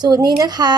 สูตรนี้นะคะ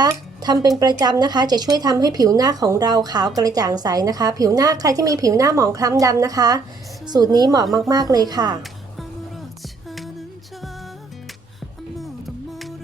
ทำเป็นประจำนะคะ จะช่วยทำให้ผิวหน้าของเราขาวกระจ่างใสนะคะ ผิวหน้าใครที่มีผิวหน้าหมองคล้ำดำนะคะ สูตรนี้เหมาะมากๆเลยค่ะ 아무렇지 않은 척 아무도 모르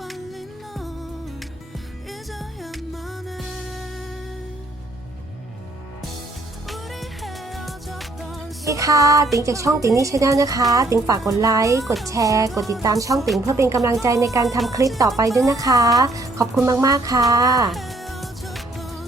빨리 널 잊어야만 해. 우리 헤어졌던 สวัสดีค่ะ ติ๋งจากช่องติ๋งนี่ชาแนลนะคะ ติ๋งฝากกดไลค์ กดแชร์ กดติดตามช่องติ๋งเพื่อเป็นกำลังใจในการทำคลิปต่อไปด้วยนะคะ ขอบคุณมากๆค่ะ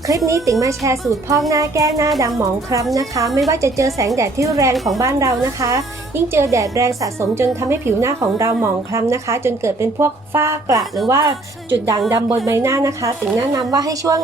คลิปนี้ติ๋งมาแชร์สูตรพอกหน้าแก้หน้าดำหมองคล้ำนะคะ ไม่ว่าจะเจอแสงแดดที่แรงของบ้านเรานะคะ ยิ่งเจอแดดแรงสะสมจนทำให้ผิวหน้าของเราหมองคล้ำนะคะ จนเกิดเป็นพวกฝ้ากระหรือว่าจุดด่างดำบนใบหน้านะคะ ติ๋งแนะนำว่าให้ช่วง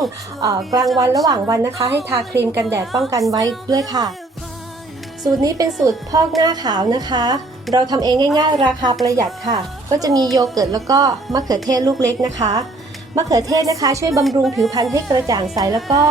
กลางวันระหว่างวันนะคะ ให้ทาครีมกันแดดป้องกันไว้ด้วยค่ะ สูตรนี้เป็นสูตรพอกหน้าขาวนะคะ เราทำเองง่าย ๆ ราคาประหยัดค่ะ ก็จะมีโยเกิร์ตแล้วก็มะเขือเทศลูกเล็กนะคะ มะเขือเทศนะคะ ช่วยบำรุงผิวพรรณให้กระจ่างใสแล้วก็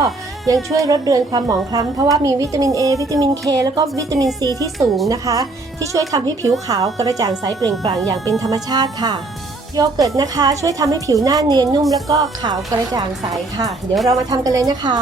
ยังช่วยลดเรือนความหมองคล้ำเพราะว่ามีวิตามิน A วิตามิน K แล้วก็วิตามิน C ที่สูงนะคะ ที่ช่วยทำให้ผิวขาวกระจ่างใสเปล่งปลั่งอย่างเป็นธรรมชาติค่ะโยเกิร์ตนะคะ ช่วยทำให้ผิวหน้าเนียนนุ่มแล้วก็ขาวกระจ่างใสค่ะ เดี๋ยวเรามาทำกันเลยนะคะ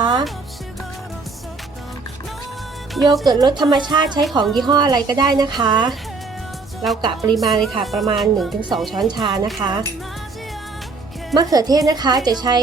โยเกิร์ตรสธรรมชาติใช้ของยี่ห้ออะไรก็ได้นะคะ เรากะปริมาณเลยค่ะประมาณ 1-2 ช้อนชานะคะ มะเขือเทศนะคะจะใช้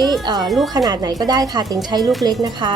ลูกขนาดไหนก็ได้ค่ะถึงใช้ลูกเล็กนะคะ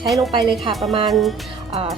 ใช้ลงไปเลยค่ะประมาณ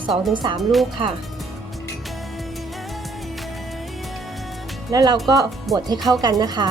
สองถึงสามลูกค่ะ แล้วเราก็บดให้เข้ากันนะคะ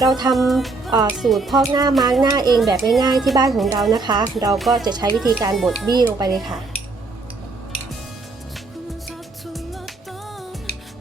เราทำสูตรพอกหน้ามาร์กหน้าเองแบบง่ายๆที่บ้านของเรานะคะ เราก็จะใช้วิธีการบดบี้ลงไปเลยค่ะ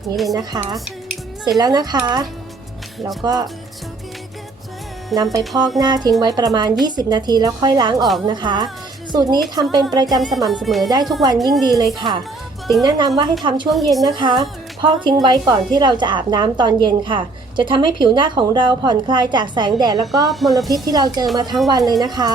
นี้เลยนะคะ เสร็จแล้วนะคะ เราก็นำไปพอกหน้าทิ้งไว้ประมาณ 20 นาทีแล้วค่อยล้างออกนะคะ สูตรนี้ทำเป็นประจำสม่ำเสมอได้ทุกวันยิ่งดีเลยค่ะ ติงแนะนำว่าให้ทำช่วงเย็นนะคะ พอกทิ้งไว้ก่อนที่เราจะอาบน้ำตอนเย็นค่ะ จะทำให้ผิวหน้าของเราผ่อนคลายจากแสงแดดแล้วก็มลพิษที่เราเจอมาทั้งวันเลยนะคะ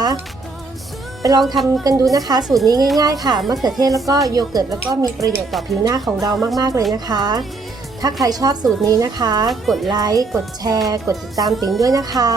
ไปลองทำกันดูนะคะ สูตรนี้ง่าย ๆ ค่ะมะเขือเทศแล้วก็โยเกิร์ตแล้วก็มีประโยชน์ต่อผิวหน้าของเรามากๆเลยนะคะ ถ้าใครชอบสูตรนี้นะคะ กดไลค์ กดแชร์ กดติดตามติ๋งด้วยนะคะ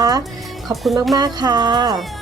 ขอบคุณมาก ๆ ค่ะ